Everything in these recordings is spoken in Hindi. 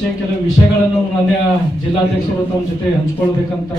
ಚರ್ಚೆ ಕೆಲವು ವಿಷಯಗಳನ್ನು ಮಾನ್ಯ ಜಿಲ್ಲಾಧ್ಯಕ್ಷರು ತಮ್ಮ ಜೊತೆ ಹಂಚ್ಕೊಳ್ಬೇಕಂತ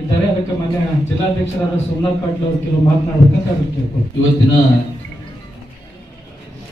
ಇದ್ದಾರೆ. ಅದಕ್ಕೆ ಮಾನ್ಯ ಜಿಲ್ಲಾಧ್ಯಕ್ಷರಾದ ಸೋಮನಾಥ್ ಪಾಟೀಲ್ ಅವರು ಕೆಲವು ಮಾತನಾಡಬೇಕಂತ ಅದಕ್ಕೆ ಇವತ್ತಿನ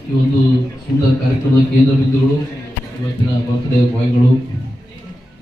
ಈ ಒಂದು ಸುಂದರ ಕಾರ್ಯಕ್ರಮದ ಕೇಂದ್ರ ಬಿಂದುಗಳು ಇವತ್ತಿನ ಬರ್ತ್ಡೇ ಬಾಯ್ಗಳು,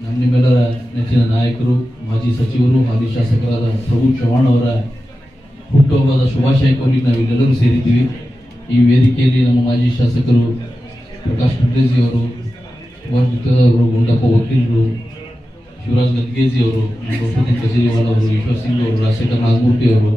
ನಮ್ಮ ನಿಮ್ಮೆಲ್ಲರ ನೆಚ್ಚಿನ ನಾಯಕರು, ಮಾಜಿ ಸಚಿವರು ಹಾಲಿ ಶಾಸಕರಾದ ಪ್ರಭು ಚವಾಣ್ ಅವರ ಹುಟ್ಟುಹಬ್ಬದ ಶುಭಾಶಯ ಕೋರಿಕೆ ನಾವು ಇಲ್ಲೆಲ್ಲರೂ ಸೇರಿದ್ದೀವಿ. ಈ ವೇದಿಕೆಯಲ್ಲಿ ನಮ್ಮ ಮಾಜಿ ಶಾಸಕರು ಪ್ರಕಾಶ್ ಖಂಡ್ರೇಜಿ ಅವರು ಕುಮಾರ್ ಅವರು, ಗುಂಡಪ್ಪ ವಕೀಲರು, ಶಿವರಾಜ್ ಗದ್ಗೇಜಿ ಅವರು ಕೇಜ್ರಿವಾಲ್ ಅವರು, ಈಶ್ವರ್ ಸಿಂಗ್ ಅವರು, ರಾಜಶೇಖರ್ ನಾಗಮೂರ್ತಿ ಅವರು,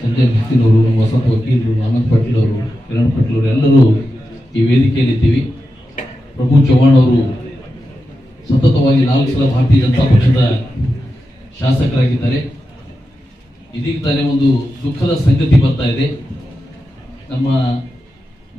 ಸಂಜಯ್ ಮಿಸ್ಕಿನ್ ಅವರು, ನಮ್ಮ ವಸಂತ ವಕೀಲರು ಆನಂದ್ ಪಾಟೀಲ್ ಅವರು, ಕಿರಣ್ ಪಾಟೀಲ್ ಅವರು, ಎಲ್ಲರೂ ಈ ವೇದಿಕೆಯಲ್ಲಿದ್ದೀವಿ ಪ್ರಭು ಚವ್ಹಾಣ್ ಅವರು ಸತತವಾಗಿ ನಾಲ್ಕು ಸಲ ಭಾರತೀಯ ಜನತಾ ಪಕ್ಷದ ಶಾಸಕರಾಗಿದ್ದಾರೆ. ಇದೀಗ ತಾನೇ ಒಂದು ದುಃಖದ ಸಂಗತಿ ಬರ್ತಾ ಇದೆ. ನಮ್ಮ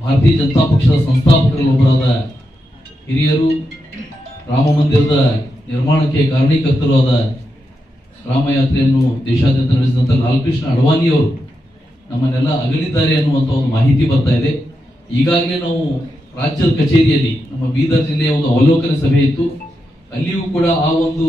ಭಾರತೀಯ ಜನತಾ ಪಕ್ಷದ ಸಂಸ್ಥಾಪಕರಲ್ಲಿ ಒಬ್ಬರಾದ ಹಿರಿಯರು, ರಾಮ ಮಂದಿರದ ನಿರ್ಮಾಣಕ್ಕೆ ಕಾರಣೀಕರ್ತರಾದ ರಾಮಯಾತ್ರೆಯನ್ನು ದೇಶಾದ್ಯಂತ ನಡೆಸಿದಂಥ ಲಾಲ್ಕೃಷ್ಣ ಅಡ್ವಾಣಿಯವರು ನಮ್ಮನ್ನೆಲ್ಲ ಅಗಲಿದ್ದಾರೆ ಅನ್ನುವಂಥ ಒಂದು ಮಾಹಿತಿ ಬರ್ತಾ ಇದೆ. ಈಗಾಗಲೇ ನಾವು ರಾಜ್ಯದ ಕಚೇರಿಯಲ್ಲಿ, ನಮ್ಮ ಬೀದರ್ ಜಿಲ್ಲೆಯ ಒಂದು ಅವಲೋಕನ ಸಭೆ ಇತ್ತು. ಅಲ್ಲಿಯೂ ಕೂಡ ಆ ಒಂದು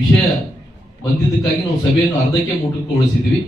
ವಿಷಯ ಬಂದಿದ್ದಕ್ಕಾಗಿ ನಾವು ಸಭೆಯನ್ನು ಅರ್ಧಕ್ಕೆ ಮುಟುಕೊಳಿಸಿದ್ವಿ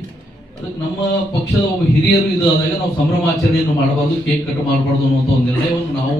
ಅದಕ್ಕೆ ನಮ್ಮ ಪಕ್ಷದ ಒಬ್ಬ ಹಿರಿಯರು ಇದಾದಾಗ ನಾವು ಸಂಭ್ರಮಾಚರಣೆಯನ್ನು ಮಾಡಬಾರ್ದು, ಕೇಕ್ ಕಟ್ ಮಾಡಬಾರ್ದು ಅನ್ನುವಂಥ ಒಂದು ನಿರ್ಣಯವನ್ನು ನಾವು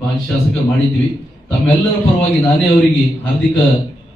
ಮಾಜಿ ಶಾಸಕರು ಮಾಡಿದ್ದೀವಿ. ತಮ್ಮೆಲ್ಲರ ಪರವಾಗಿ ನಾನೇ ಅವರಿಗೆ ಹಾರ್ದಿಕ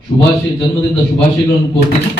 ಶುಭಾಶಯ, ಜನ್ಮದಿಂದ ಶುಭಾಶಯಗಳನ್ನು ಕೋರ್ತೀನಿ.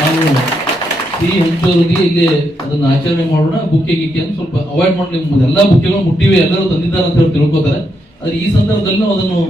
ನಾವು ಸಿಹಿ ಹಂಚೋರಿಗೆ ಇಲ್ಲಿ ಅದನ್ನು ಆಚರಣೆ ಮಾಡೋಣ, ಬುಕ್ಕೆ ಗಿಕ್ಕೆ ಅಂತ ಸ್ವಲ್ಪ ಅವಾಯ್ಡ್ ಮಾಡಿ ಎಲ್ಲ ಬುಕ್ಕೆಗಳು ಮುಟ್ಟಿವೆ, ಎಲ್ಲರೂ ತಂದಿದ್ದಾರೆ ಅಂತ ಹೇಳಿ ತಿಳ್ಕೊತಾರೆ. ಆದ್ರೆ ಈ ಸಂದರ್ಭದಲ್ಲಿ ನಾವು ಅದನ್ನು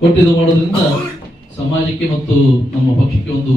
ಕೊಟ್ಟಿದ್ದು ಮಾಡೋದ್ರಿಂದ ಸಮಾಜಕ್ಕೆ ಮತ್ತು ನಮ್ಮ ಪಕ್ಷಕ್ಕೆ ಒಂದು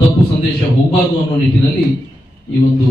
ತಪ್ಪು ಸಂದೇಶ ಹೋಗಬಾರ್ದು ಅನ್ನೋ ನಿಟ್ಟಿನಲ್ಲಿ ಈ ಒಂದು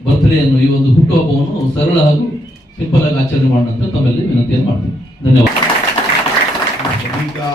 ಬರ್ತ್ಡೇಯನ್ನು ಈ ಒಂದು ಹುಟ್ಟುಹಬ್ಬವನ್ನು ಸರಳ ಹಾಗೂ ಸಿಂಪಲ್ ಆಗಿ ಆಚರಣೆ ಮಾಡೋಣ ಅಂತ ತಮ್ಮಲ್ಲಿ ವಿನಂತಿಯನ್ನು ಮಾಡ್ತೀನಿ ಧನ್ಯವಾದ सभी का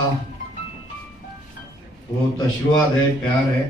बहुत आशीर्वाद है प्यार है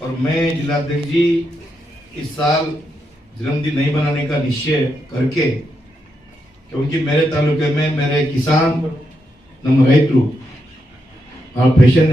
और मैं जिलाध्यक्ष जी इस साल जन्मदिन नहीं बनाने का निश्चय करके क्योंकि मेरे तालुके में मेरे किसान ನಮ್ಮ ರೈತರು ಭಾಳ ಪ್ರೆಷರ್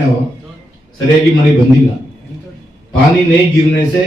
सरियागी मनी बंदिला पानी नहीं गिरने से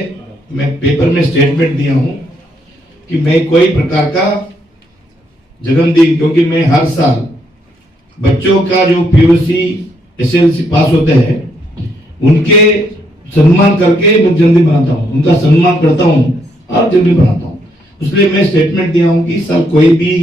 मैं पेपर में स्टेटमेंट दिया हूं कि मैं कोई प्रकार का जन्मदिन क्योंकि मैं हर साल बच्चों का जो पीयूसी एसएलसी पास होते हैं उनके सम्मान करके मैं जन्मदिन बनाता हूँ। उनका सम्मान करता हूँ और जन्मदिन बनाता हूँ। इसलिए मैं स्टेटमेंट दिया हूँ कि इस साल कोई भी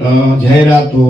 जाहिरात हो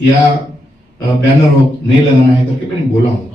या बैनर हो नहीं लगाना है करके मैंने बोला हूँ।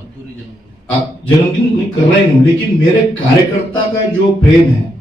जन्मदिन। मैं कर रहा ही हूँ लेकिन मेरे कार्यकर्ता का जो प्रेम है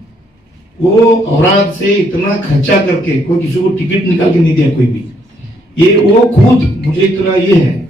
वो औरात से इतना खर्चा करके, कोई किसी को टिकट निकाल के नहीं दिया कोई भी। ये, वो खुद, मुझे इतना ये है,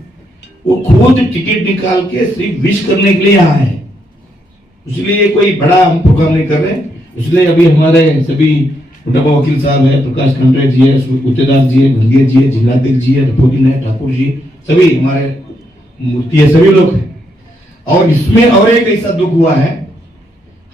वो खुद टिकट निकाल के सिर्फ़ विश करने के लिए यहाँ है। इसलिए कोई बड़ा हम प्रोग्राम नहीं कर रहे। इसलिए अभी हमारे सभी डब्बा वकील साहब है, प्रकाश खंडरे जी है गुत्तेदार जी है गंगेर जी है जिलाध्यक्ष जी है रफोदीन है ठाकुर जी, सभी हमारे मूर्ति है, सभी लोग हैं। और इसमें और एक ऐसा दुख हुआ है,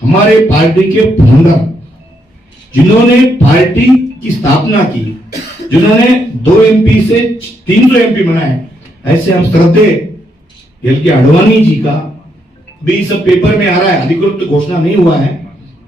हमारे पार्टी के फाउंडर जिन्होंने पार्टी की स्थापना की, जिन्होंने दो एमपी से तीन सौ एमपी बनाए, ऐसे हम श्रद्धे एल के अडवाणी जी का भी सब पेपर में आ रहा है। अधिकृत तो घोषणा नहीं हुआ है,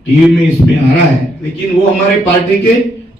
टीवी में इसमें आ रहा है, लेकिन वो हमारे पार्टी के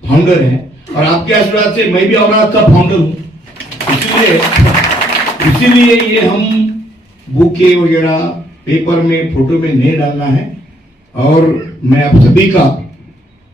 फाउंडर हैं और आपके आशीर्वाद से मैं भी औलाद का फाउंडर हूँ। इसीलिए इसीलिए ये हम बुके वगैरह पेपर में फ़ोटो में नहीं डालना है और मैं आप सभी का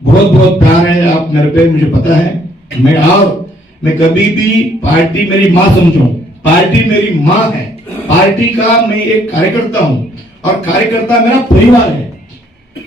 बहुत बहुत प्यार है, आप मेरे पे, मुझे पता है। मैं और, मैं कभी भी पार्टी मेरी माँ समझू। पार्टी मेरी माँ है। पार्टी का मैं एक कार्यकर्ता हूँ, और कार्यकर्ता मेरा परिवार है।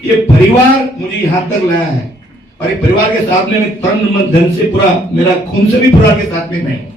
ये परिवार मुझे यहाँ तक लाया है। और ये परिवार के साथ में तन, मन, धन से पूरा, मेरा खून से भी परिवार के साथ में मैं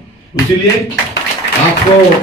इसीलिए आपको,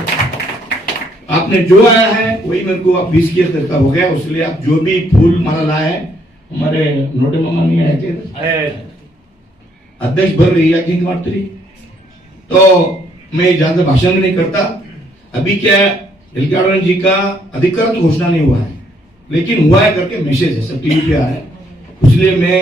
आपने जो आया है, वही मेरे को आप बीस किया हो गया। इसलिए आप जो भी फूल माला लाए हैं हमारे मामा नहीं आए थे। अध्यक्ष भर रही है कि मारती तो मैं ज़्यादा भाषण नहीं करता। अभी क्या एल जी का अधिकृत घोषणा नहीं हुआ है लेकिन हुआ है करके मैसेज है सब टीवी पे आ रहा है। इसलिए मैं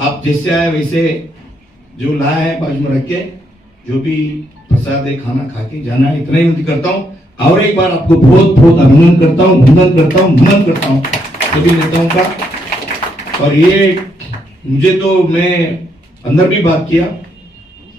आप जैसे आए वैसे जो लाया है बाजू में रख के जो भी प्रसाद है खाना खा के जाना है इतना ही विनती करता हूँ। और एक बार आपको बहुत बहुत अभिनंदन करता हूँ वंदन करता हूँ नमन करता हूँ। सभी नेताओं का और ये मुझे तो मैं अंदर भी बात किया।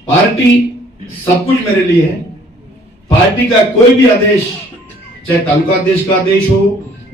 पार्टी सब कुछ मेरे लिए है। पार्टी का कोई भी आदेश, चाहे तालुका अध्यक्ष का आदेश हो,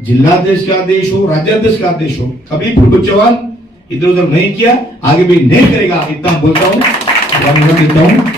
जिला अध्यक्ष का आदेश हो राज्याध्यक्ष का आदेश हो, कभी प्रभु चौहान इधर उधर नहीं किया। आगे भी नहीं करेगा, इतना बोलता हूँ। देता हूँ।